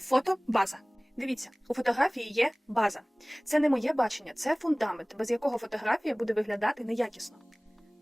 Фото база. Дивіться, у фотографії є база. Це не моє бачення, це фундамент, без якого фотографія буде виглядати неякісно.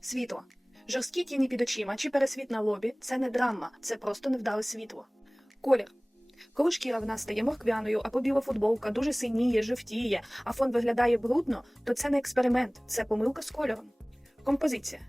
Світло. Жорсткі тіні під очима чи пересвіт на лобі це не драма, це просто невдале світло. Колір. Коли шкіра в нас стає морквяною або біла футболка дуже синіє, жовтіє, а фон виглядає брудно, то це не експеримент, це помилка з кольором. Композиція.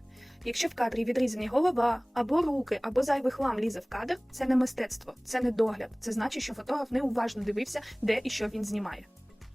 Якщо в кадрі відрізані голова, або руки, або зайвий хлам лізе в кадр, це не мистецтво, це не догляд. Це значить, що фотограф неуважно дивився, де і що він знімає.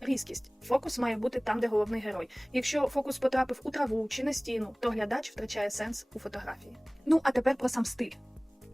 Різкість. Фокус має бути там, де головний герой. Якщо фокус потрапив у траву чи на стіну, то глядач втрачає сенс у фотографії. Ну а тепер про сам стиль.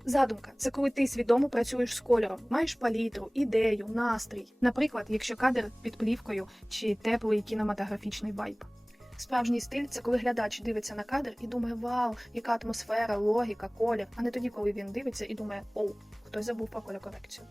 Задумка це коли ти свідомо працюєш з кольором, маєш палітру, ідею, настрій. Наприклад, якщо кадр під плівкою чи теплий кінематографічний вайб. Справжній стиль це коли глядач дивиться на кадр і думає, вау, яка атмосфера, логіка, колір, а не тоді, коли він дивиться і думає, оу, хтось забув про кольокорекцію.